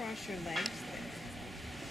cross your legs there.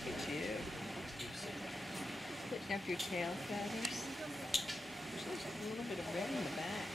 Look at you. Putting up your tail feathers. There's a little bit of red in the back.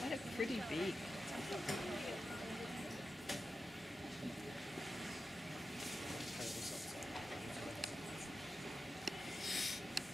What a pretty beak.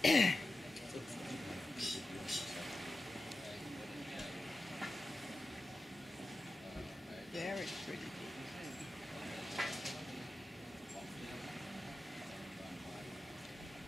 Very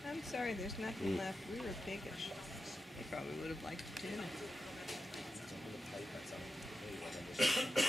I'm sorry, there's nothing mm. left. We were piggish. They probably would have liked to.